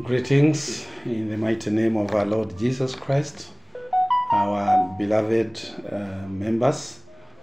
Greetings in the mighty name of our Lord Jesus Christ, our beloved uh, members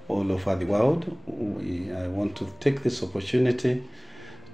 all over the world. We, I want to take this opportunity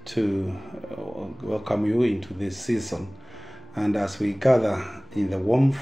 to uh, welcome you into this season. And as we gather in the warmth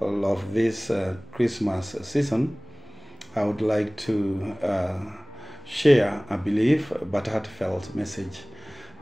of this uh, Christmas season, I would like to uh, share, a believe, but heartfelt message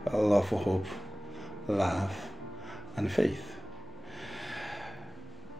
of hope, love, and faith.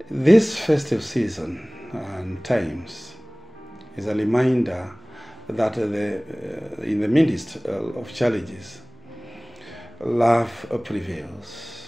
This festive season and times is a reminder that the, uh, in the midst uh, of challenges, love prevails.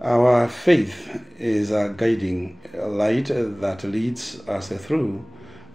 Our faith is a guiding light that leads us through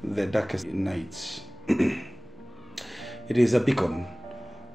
the darkest nights. it is a beacon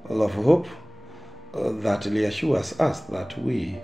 of hope that reassures us that we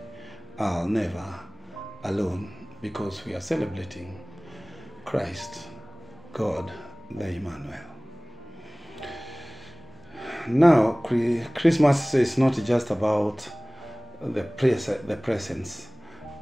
are never alone because we are celebrating Christ, God, the Emmanuel. Now, Christmas is not just about the, pres- the presents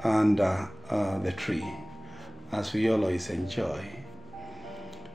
and uh, uh, the tree, as we always enjoy,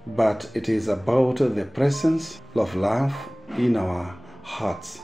but it is about the presence of love in our hearts.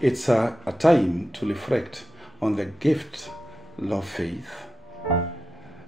It's a, a time to reflect on the gift of faith,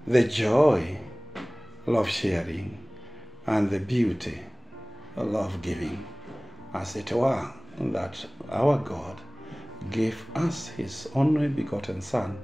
the joy of sharing, and the beauty of giving, as it were, that our God gave us His only begotten Son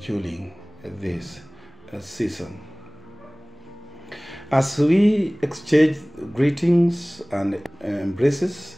during this uh, season. As we exchange greetings and embraces,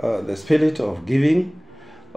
uh, the spirit of giving,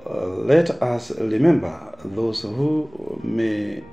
uh, let us remember those who may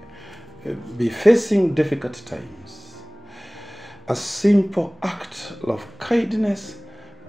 be facing difficult times. A simple act of kindness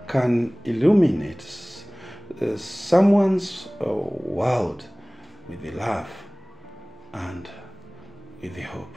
can illuminate uh, someone's uh, world with the love and with the hope.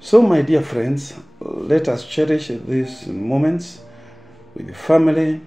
So, my dear friends, let us cherish these moments with the family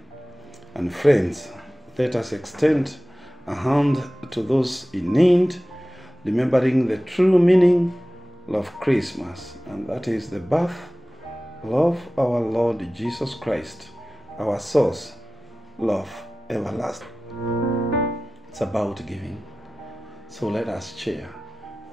and friends. Let us extend a hand to those in need, remembering the true meaning of Christmas, and that is the birth of our Lord Jesus Christ, our source, love everlasting. It's about giving. So let us share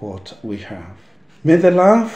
what we have. May the love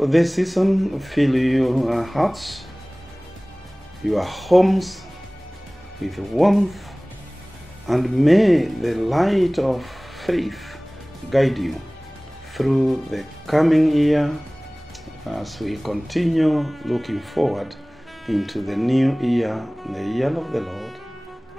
of this season fill your hearts, your homes with warmth, and may the light of faith guide you through the coming year as we continue looking forward into the new year, the year of the Lord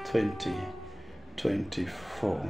2024.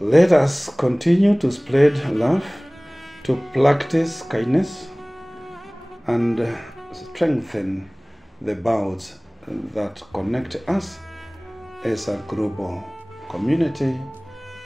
Let us continue to spread love, to practice kindness, and strengthen the bonds that connect us as a global community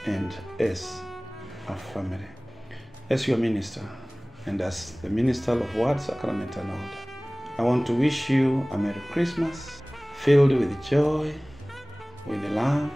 and as a family. As your minister and as the minister of Word, Sacrament, and Order, I want to wish you a Merry Christmas filled with joy, with love,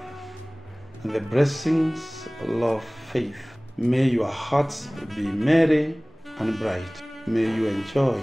and the blessings of faith. May your hearts be merry and bright. May you enjoy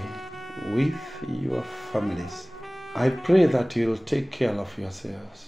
with your families. I pray that you'll take care of yourselves,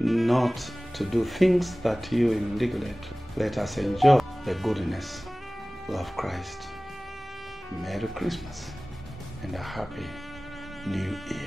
not to do things that you regret. Let us enjoy the goodness of Christ. Merry Christmas and a happy New Year.